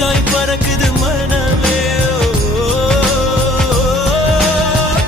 பூச்சாய் பறக்குது மனமே.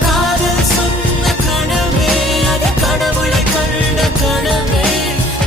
காதல் சொன்ன கனவே அது கடவுளை கண்ட கனவே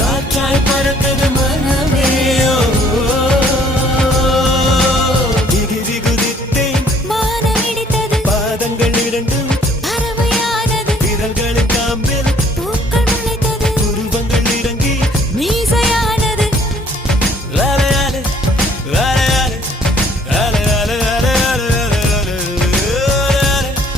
காற்றாய் பறக்குது மனமே. திகு திகு தித்தேன் பாதங்கள் இரண்டு